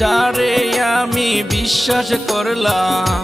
যারে আমি বিশ্বাস করলাম,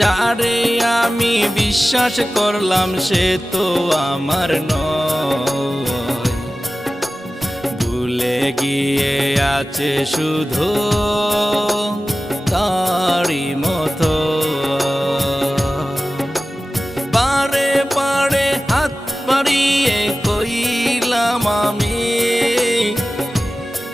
যারে আমি বিশ্বাস করলাম সে তো আমার নয়। ভুলে গিয়ে আছে শুধু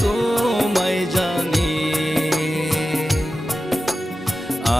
তোমায় জানি।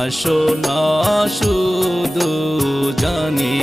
আসো না, শুধু জানি।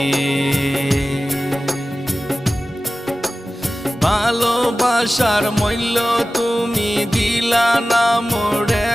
ভালোবাসার মূল্য তুমি দিলা না মোড়ে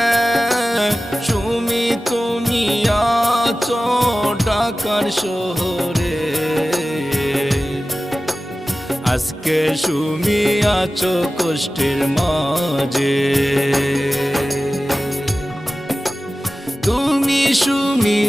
সুমি, তুমি আছো ঢাকার শহরে। আজকে সুমি আছো কষ্টের মাঝে? তুমি সুমি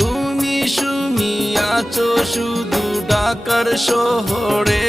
তুমি সুমি আছো শুধু ডাকার শহরে।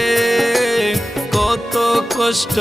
কত কষ্ট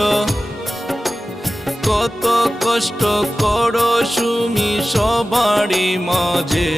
কত কষ্ট করো সুমি সবারই মাঝে।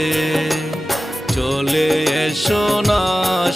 চলে এসো না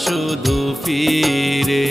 শুধু ফিরে।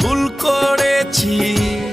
ভুল করেছি।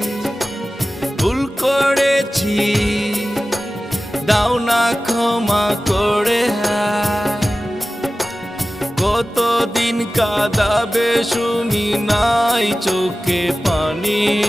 কাঁদাবে শুনি নাই চোখে পানি।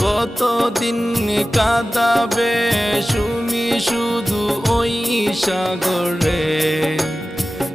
কতদিন কাঁদাবে শুনি শুধু ওই সাগরে।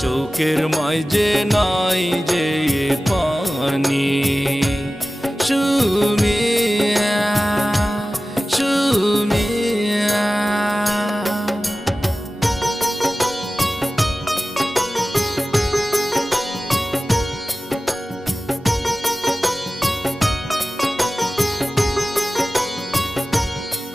চোখের মাঝে নাই যে পানি। সুমিয়া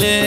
বলে,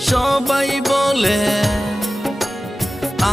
সবাই বলে,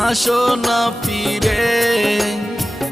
আসো না ফিরে।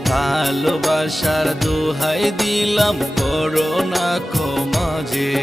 ভালোবাসার দোহাই দিলাম করো না ক্ষমা যে।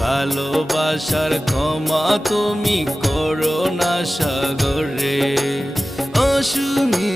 ভালোবাসার ক্ষমা তুমি করো না সাগরে। অসুমি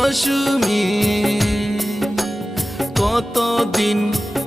অসুমি, কতদিন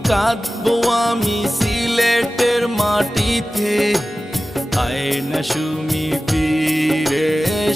কাঁদবো আমি সিলেটের মাটিতে। আয় না সুমি ফিরে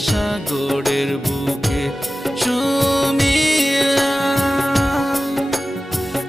সাগরের বুকে। সুমিয়া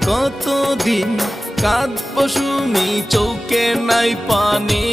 কতদিন কাঁদবো সুমি, চৌকে নাই পানি।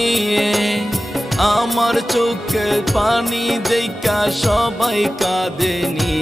আমার চোখে পানি দেখা সবাই কাঁদে কাঁদেনি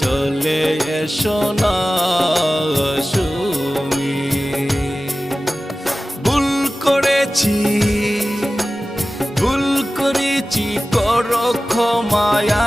চলে এসো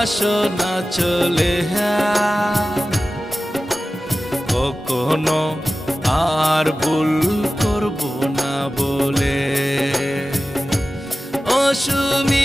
ক্ষমায় আসো না চলে হ্যাঁ। কখনো আর ভুল করব না বলে। অসুমিয়া